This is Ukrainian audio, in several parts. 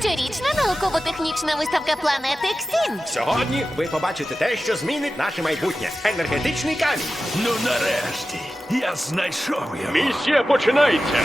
Щорічна науково-технічна виставка планети Ксін. Сьогодні ви побачите те, що змінить наше майбутнє. Енергетичний камінь. Ну нарешті я знайшов його. Місія починається.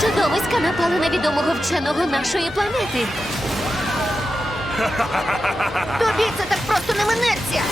Чудовиська напали на відомого вченого нашої планети. Тобі це так просто не минеться!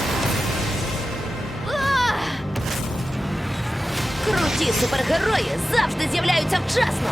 Круті супергерої завжди з'являються вчасно.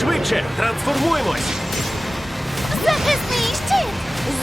Швидше трансформуємось. Захисний щит!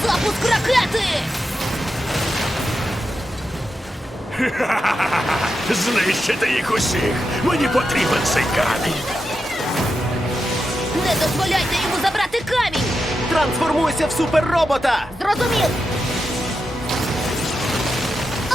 Запуск ракети! Знищити їх усіх. Мені потрібен цей камінь. Не дозволяйте йому забрати камінь! Трансформуйся в суперробота. Зрозумів!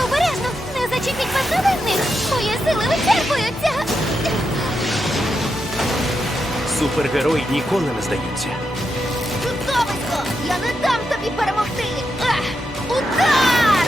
Обережно! Не зачепіть бездоганних! Мої сили вичерпуються! Супергерої ніколи не здаються. Чудовисько! Я не дам тобі перемогти! Ах! Удар!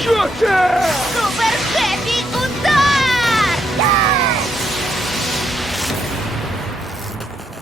Що це? Супер хеппі удар!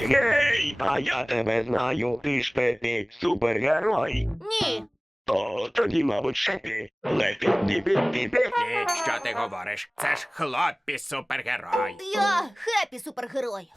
Гей, а я тебе знаю, ти ж Пепі супергерой. Ні! То тоді, мабуть, шепі. Лепі, піпі, піпі. Ні, що ти говориш? Це ж хлопці супергерой. Я хеппі супергерой!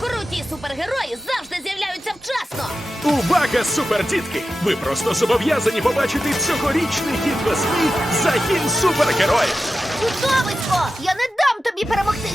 Круті супергерої завжди з'являються вчасно. Увага, супердітки! Ви просто зобов'язані побачити цьогорічний хід весни загін супергероїв. Чудовисько! Я не дам тобі перемогти!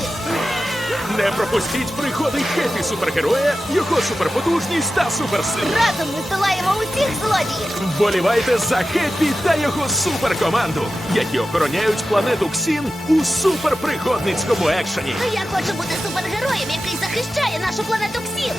Не пропустіть приходи хепі супергероя, його суперпотужність та суперсили. Разом ми здолаємо усіх злодіїв! Вболівайте за Хеппі та його суперкоманду, які охороняють планету Ксін у суперпригодницькому екшені. Я хочу бути супергероєм, який захищає нашу планету Ксін.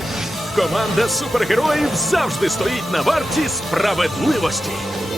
Команда супергероїв завжди стоїть на варті справедливості.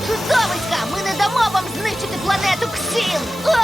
Чудовиська! Ми не дамо вам знищити планету Ксін! А!